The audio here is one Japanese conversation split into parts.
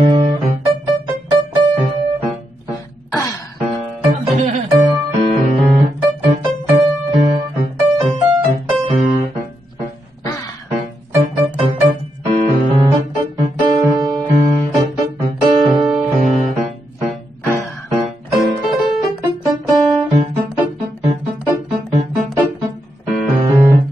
Ah.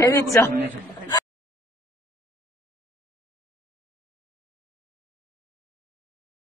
재밌죠?